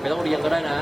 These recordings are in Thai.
ไม่ต้องเรียงก็ได้นะ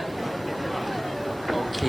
โอเค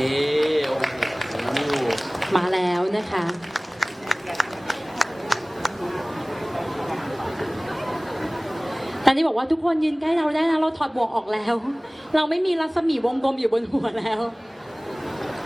โอ้โหมาแล้วนะคะ ตอนนี้บอกว่าทุกคนยืนใกล้เราได้นะเราถอดบวกออกแล้ว เราไม่มีรัศมีวงกลมอยู่บนหัวแล้ว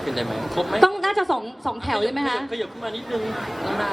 เป็นได้ไหมครบไหมต้องน่าจะสองสองแถวใช่ไหมคะขยับขึ้นมานิดนึงข้างหน้า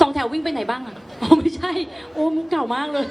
สองแถววิ่งไปไหนบ้างอะอ๋อไม่ใช่ โอ้มุกเก่ามากเลย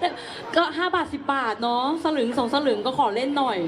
แต่ก็ห้าบาทสิบาทเนาะสลึงสองสลึงก็ขอเล่นหน่อย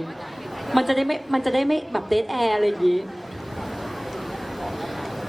มันจะได้ไม่มันจะได้ไม่แบบเดทแอร์อะไรอย่างงี้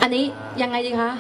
อันนี้ยังไงดีคะ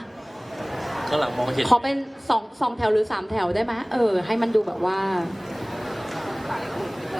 ข้างหลังมองเห็นขอเป็นสองสองแถวหรือสามแถวได้ไหมเออ ให้มันดูแบบว่า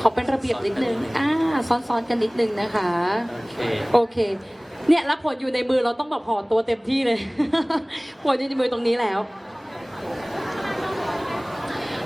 ขอเป็นระเบียบนิดนึง อ่า ซ้อนๆกันนิดนึงนะคะ โอเค โอเค เนี่ยแล้วผลอยู่ในมือเราต้องแบบห่อตัวเต็มที่เลย ผลอยู่ในมือตรงนี้แล้ว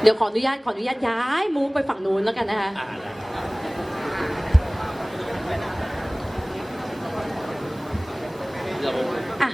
เดี๋ยวขออนุญาตขออนุญาตย้ายมูฟไปฝั่งนู้นแล้วกันนะคะอ่าได้เราอะ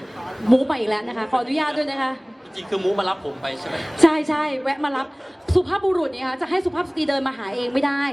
มูฟไปอีกแล้วนะคะ ขออนุญาตด้วยนะคะจริงๆคือมูมารับผมไปใช่ไหมใช่ใช่แวะมารับสุภาพบุรุษเนี่ยคะจะให้สุภาพสตรีเดินมาหาเองไม่ได้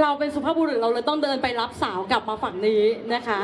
เราเป็นสุภาพบุรุษเราเลยต้องเดินไปรับสาวกลับมาฝั่งนี้นะคะ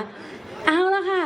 เอาละค่ะ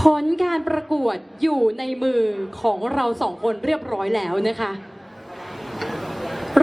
ผลการประกวดอยู่ในมือของเราสองคนเรียบร้อยแล้วนะคะ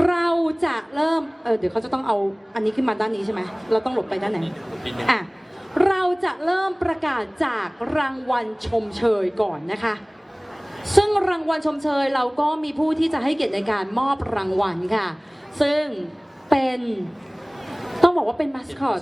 เราจะเริ่ม เออเดี๋ยวเขาจะต้องเอาอันนี้ขึ้นมาด้านนี้ใช่ไหม เราต้องหลบไปด้านไหนนิดนึงอะ เราจะเริ่มประกาศจากรางวัลชมเชยก่อนนะคะ ซึ่งรางวัลชมเชยเราก็มีผู้ที่จะให้เกียรติในการมอบรางวัลค่ะ ซึ่งเป็น ต้องบอกว่าเป็นมาสคอต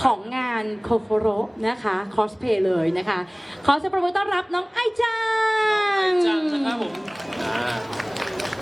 ของงานโคโคโรนะคะคอสเพย์เลยนะคะ ขอเสียงปรบมือต้อนรับน้องไอจังจังนะครับผมอ่า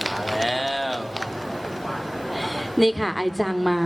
มาแล้วนี่ค่ะ ไอจังมา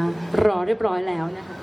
รอเรียบร้อยแล้วนะคะ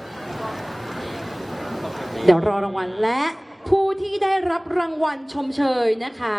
เดี๋ยวรอรางวัลและผู้ที่ได้รับรางวัลชมเชยนะคะ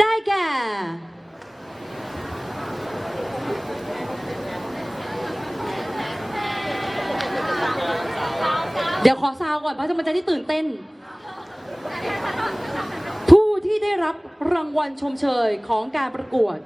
ได้แก่ ดี๋ยวขอซาวก่อนเพราะมันจะได้ตื่นเต้น ผู้ที่ได้รับรางวัลชมเชยของการประกวด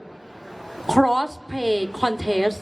Cross Play Contest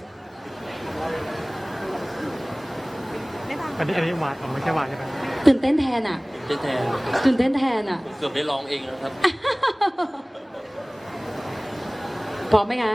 อันนี้อันนี้วาดผมไม่ใช่วาดใช่ไหมตื่นเต้นแทนอะเต้นแทนตื่นเต้นแทนอะ ผมเกือบได้ร้องเองแล้วครับ พร้อมไหมคะ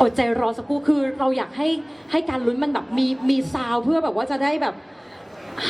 อดใจรอสักครู่คือเราอยากให้ให้การลุ้นมันแบบมีมีซาวเพื่อแบบว่าจะได้แบบ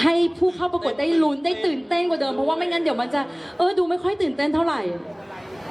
ให้ผู้เข้าประกวดได้ลุ้นได้ตื่นเต้นกว่าเดิมเพราะว่าไม่งั้นเดี๋ยวมันจะเออดูไม่ค่อยตื่นเต้นเท่าไหร่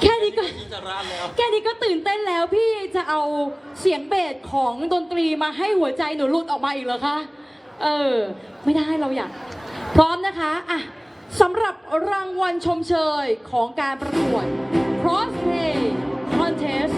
แค่นี้ก็ที่จะร้านแล้วแค่นี้ก็ตื่นเต้นแล้วพี่จะเอาเสียงเบสของดนตรีมาให้หัวใจหนูหลุดออกมาอีกเหรอคะเออ ไม่ได้เราอยาก พร้อมนะคะอะสำหรับรางวัลชมเชยของการประกวด Crossplay Contest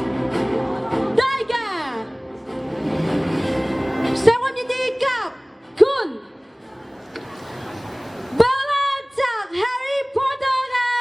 ดงความยินดีกับคุณเบลล่าจากแฮร์รี่พอตเตอร์ค่ะ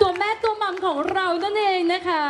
ตัวแม่ตัวมัมของเรานั่นเองนะคะ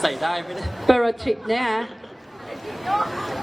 ใส่ได้ไหมเนี่ยเบรทริกนะคะ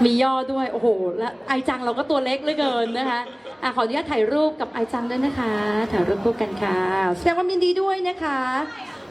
มีย่อด้วย โอ้โห และไอจังเราก็ตัวเล็กเหลือเกินนะคะอะขออนุญาตถ่ายรูปกับไอจังด้วยนะคะ ถ่ายรูปคู่กันค่ะ แสดงความยินดีด้วยนะคะ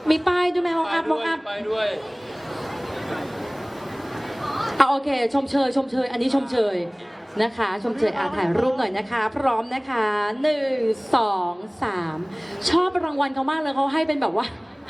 มีป้ายด้วยไหมมองอัพมองอัพ ไปด้วยเอาโอเค ชมเชย ชมเชย อันนี้ชมเชยนะคะ ชมเชยอะถ่ายรูปหน่อยนะคะ พร้อมนะคะหนึ่งสองสามชอบรางวัลเขามากเลยเขาให้เป็นแบบว่า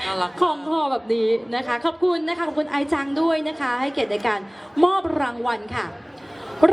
น่ารักของคอแบบนี้นะคะ ขอบคุณนะคะ ขอบคุณไอจังด้วยนะคะ ให้เกียรติในการมอบรางวัลค่ะ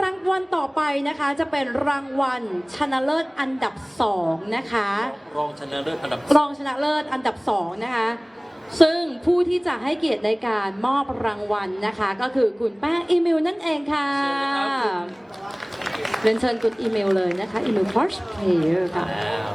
รางวัลต่อไปนะคะจะเป็นรางวัลชนะเลิศอันดับสองนะคะ รองชนะเลิศอันดับรองชนะเลิศอันดับสองนะคะ ซึ่งผู้ที่จะให้เกียรติในการมอบรางวัลนะคะ ก็คือคุณแป้งอีเมลนั่นเองค่ะเชิญเลยครับเรียนเชิญคุณอีเมลเลยนะคะอีเมล Porsche Player ค่ะแล้ว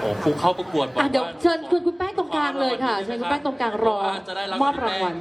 โอ้ผู้เข้าประกวดบอกอะเดี๋ยวว่าเชิญคุณคุณแป้งตรงกลางเลยค่ะเชิญคุณแป้งตรงกลางรอจะได้รับมอบรางวัล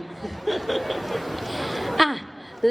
อะ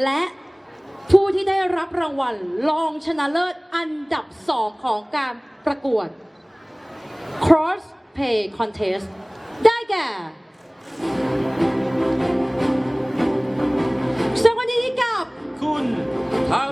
และ ผู้ที่ได้รับรางวัลรองชนะเลิศอันดับสองของการประกวด Cross Pay Contest ได้แก่แสดงความยินดีกับ คุณทา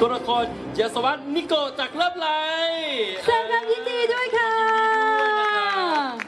ตัวละครเจสวัตนิโกจากเลิฟไลน์แสดงความยินดีด้วยค่ะ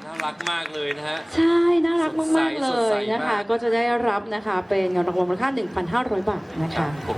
น่า รักมากเลยนะฮะ ใช่น่ารักมากๆเลสดใสยนะคะ มาก ก็จะได้รับนะคะเป็นเงินรางวัลมูลค่า 1,500 บาทนะครัคะ บผ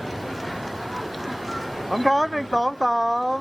มพร้อมครับหนึ่งสองสาม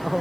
โอ้โห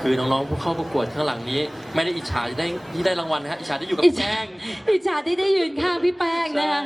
คือน้องๆผู้เข้าประกวดข้างหลังนี้ ไม่ได้อิจฉาที่ได้ที่ได้รางวัลนะฮะอิจฉาที่อยู่กับอิจฉาแจ้งอิจฉาที่ได้ยืนข้างพี่แป้งนะใช่คะ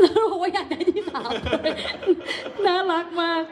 แล้วบอกว่าอยากได้ที่สามเลยน่ารักมาก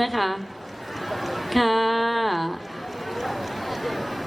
นะคะ ค่ะ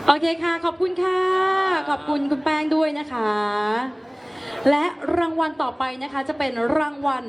โอเคค่ะ ขอบคุณค่ะ ขอบคุณคุณแป้งด้วยนะคะ และรางวัลต่อไปนะคะจะเป็นรางวัล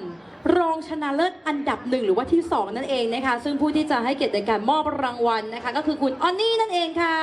รองชนะเลิศอันดับหนึ่งหรือว่าที่สองนั่นเองนะคะ ซึ่งผู้ที่จะให้เกียรติในการมอบรางวัลนะคะ ก็คือคุณออนนี่นั่นเองค่ะ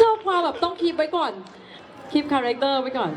ชอบความแบบต้องคีบไว้ก่อนคีบคาแรคเตอร์ไว้ก่อน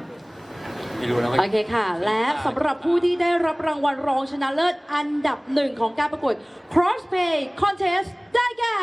ไม่รู้นะว่าโอเคค่ะ และสำหรับผู้ที่ได้รับรางวัลรองชนะเลิศอันดับหนึ่งของการประกวด Crossplay Contest ได้แก่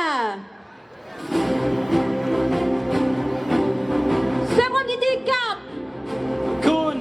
แสดงความยินดีกับคุณ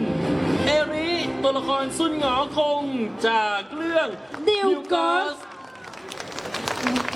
เอริตัวละครซุนหงอคงจากเรื่อง New Girls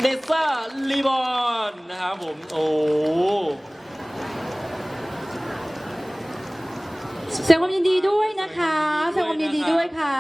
เนซ่าลีบอนนะครับผม โอ้ แสดงความยินดีด้วยนะคะแสดงความยินดีด้วยค่ะ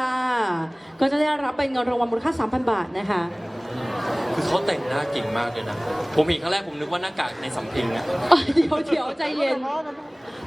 ก็จะได้รับเป็นเงินรางวัลมูลค่า 3,000 บาทนะคะ คือเขาแต่งหน้าเก่งมากเลยนะ ผมเห็นครั้งแรกผมนึกว่าหน้ากากในสำเพ็งนะเอ้ยเดี๋ยวเดี๋ยวใจเย็น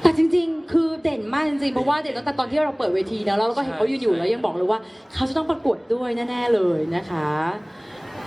แต่จริง ๆ คือเด่นมากจริงๆ เพราะว่าเด่นตั้งแต่ตอนที่เราเปิดเวทีนะแล้วเราก็เห็นเขาอยู่ๆแล้วยังบอกเลยว่าเขาจะต้องประกวดด้วยแน่ๆเลยนะคะ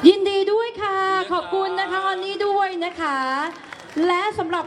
ยินดีด้วยค่ะ ขอบคุณนะคะออนนี่ด้วยนะคะ และสำหรับ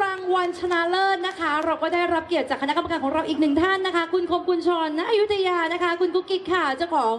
รางวัลชนะเลิศนะคะ เราก็ได้รับเกียรติจากคณะกรรมการของเราอีกหนึ่งท่านนะคะ คุณคมคุณชรณอยุธยานะคะ คุณกุ๊กกิ๊กค่ะเจ้าของ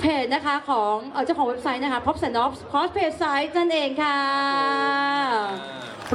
เพจนะคะของเอ่อเจ้าของเว็บไซต์นะคะ Pop and Ops Cosplay Site นั่นเองค่ะ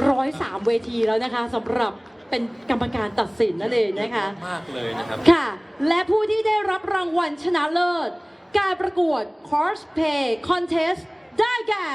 ร้อยสามเวทีแล้วนะคะสำหรับเป็นกรรมการตัดสินนั่นเองนะคะ มากเลยนะครับ ค่ะ และผู้ที่ได้รับรางวัลชนะเลิศ การประกวด Cosplay Contest ได้แก่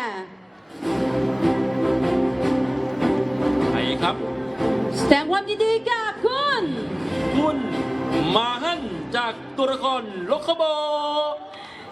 ใครครับ แสดงความยินดีกับคุณ คุณมาฮันจากตัวละครโลคโบ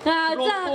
ค่ะโลจากโบ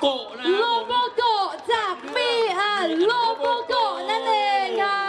โกะนะคโลรับโบโกะจากมีอะโลโบโกะนั่นเองค่ะ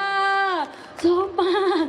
ชอบมาก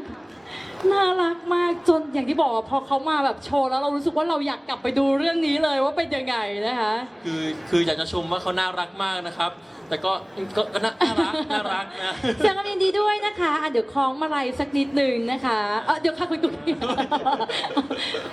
น่ารักมากจนอย่างที่บอกอะพอเขามาแบบโชว์แล้วเรารู้สึกว่าเราอยากกลับไปดูเรื่องนี้เลยว่าเป็นยังไงนะคะ คือคืออยากจะชมว่าเขาน่ารักมากนะครับ แต่ก็ก็ก็น่าน่ารักน่ารักนะแสดงความยินดีด้วยนะคะอะเดี๋ยวคล้องมาลัยสักนิดหนึ่งนะคะเอ่อเดี๋ยวค่ะคุณกุ๊กกิ๊ก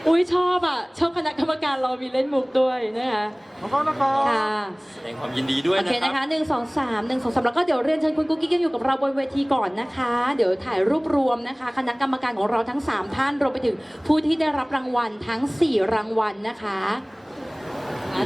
อุ้ยชอบอะชอบคณะกรรมการเรามีเล่นมุกด้วยนะคะขอบคุณนะครับค่ะแสดงความยินดีด้วยโอนะเคครันะคะบหนึ่งสองสามหนึ่งสองสามแล้วก็เดี๋ยวเรียนเชิญคุณกุ๊กกิ๊กยังอยู่กับเราบนเวทีก่อนนะคะ เดี๋ยวถ่ายรูปรวมนะคะ คณะกรรมการของเราทั้ง3ท่านรวมไปถึงผู้ที่ได้รับรางวัลทั้ง4รางวัลนะคะอ่า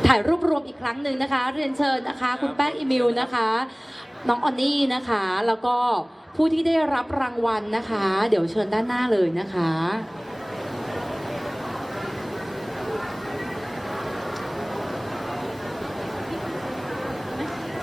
ถ่ายรูปรวมอีกครั้งหนึ่งนะคะ เรียนเชิญนะคะ คุณแป้งอีมิวนะคะ น้องออนนี่นะคะ แล้วก็ผู้ที่ได้รับรางวัลนะคะ เดี๋ยวเชิญด้านหน้าเลยนะคะ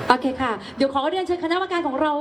โอเคค่ะ เดี๋ยวขอเรียนเชิญคณะกรรมการของเรา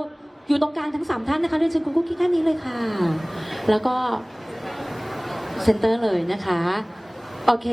อยู่ตรงกลางทั้งสามท่านนะคะเรียนเชิญคุณกุ๊กกิ๊กท่านนี้เลยค่ะ แล้วก็เซ็นเตอร์เลยนะคะ โอเค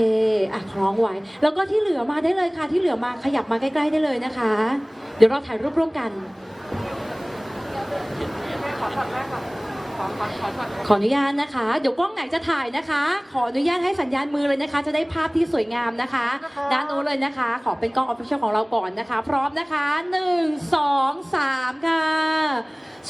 อะคล้องไว้ แล้วก็ที่เหลือมาได้เลยค่ะ ที่เหลือมาขยับมาใกล้ๆได้เลยนะคะ เดี๋ยวเราถ่ายรูปร่วมกัน ขออนุญาตนะคะ เดี๋ยวกล้องไหนจะถ่ายนะคะ ขออนุญาตให้สัญญาณมือเลยนะคะ จะได้ภาพที่สวยงามนะคะ ด้านโน้นเลยนะคะ ขอเป็นกล้องออฟฟิเชียลของเราก่อนนะคะ พร้อมนะคะหนึ่งสองสามค่ะ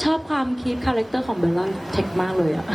ชอบความคีปคาแรคเตอร์ของเบลล่าเทคมากเลยอะ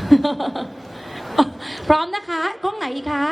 พร้อมนะคะ กล้องไหนอีกคะ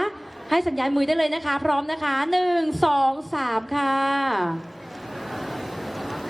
ให้สัญญาณมือได้เลยนะคะ พร้อมนะคะหนึ่งสองสามค่ะ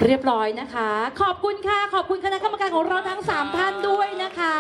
เรียบร้อยนะคะ ขอบคุณค่ะ ขอบคุณคณะกรรมการของเราทั้ง3ท่านด้วยนะคะ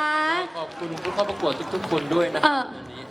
ขอบคุณผู้เข้าประกวดทุกๆ คนด้วยนะคเอ่รัอบวันนี้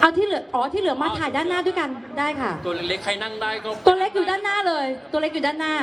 เอาที่เหลืออ๋อที่เหลือมาถ่ายด้านหน้าด้วยกันได้ค่ะ ตัวเล็กๆใครนั่งได้ก็ตัวเล็กอยู่ด้านหน้าเลย ตัวเล็กอยู่ด้านหน้า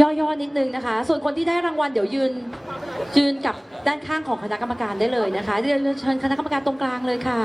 ย่อๆนิดนึงนะคะ ส่วนคนที่ได้รางวัลเดี๋ยวยืน ยืนกับด้านข้างของคณะกรรมการได้เลยนะคะเรียนเชิญคณะกรรมการตรงกลางเลยค่ะ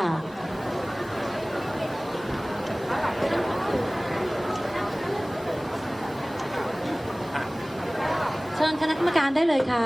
เชิญ คณะกรรมการได้เลยค่ะ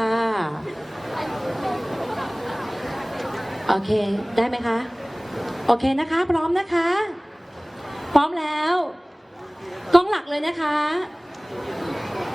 โอเค ได้ไหมคะ โอเคนะคะ พร้อมนะคะ พร้อมแล้วกล้องหลักเลยนะคะ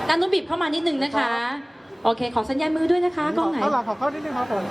ด้านนู้นบีบเข้ามานิดนึงนะคะ โอเค ขอสัญญาณมือด้วยนะคะกล้องไหน เข้าหลังขอเข้านิดนึงครับผม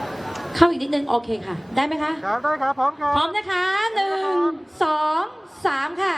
เข้าอีกนิดนึง โอเคค่ะ ได้ไหมคะ ครับได้ครับพร้อมครับ พร้อมนะคะหนึ่งสองสามค่ะ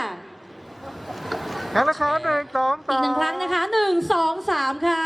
ครั้งละครับหนึ่งสองสามอีกหนึ่งครั้งนะคะหนึ่งสองสามค่ะ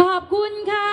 ขอบคุณค่ะ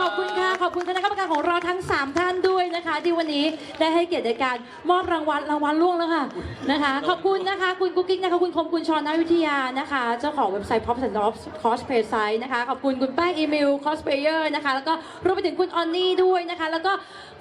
ขอบคุณค่ะ ขอบคุณคณะกรรมการของเราทั้ง 3 ท่านด้วย นะคะ ที่วันนี้ได้ให้เกียรติในการมอบรางวัลรางวัลล่วงแล้วค่ะนะคะ ขอบคุณนะคะคุณกุ๊กกิ๊กนะคะคุณคมคุณชรนาวิทยานะคะ เจ้าของเว็บไซต์ Pop and Off Cosplay Site นะคะ ขอบคุณคุณแป้งอีเมล Cosplayer นะคะ แล้วก็รวมไปถึงคุณออนนี่ด้วยนะคะ แล้วก็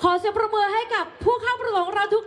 ขอเสียงประมือให้กับผู้เข้าประกวดของเราทุกท่านด้วย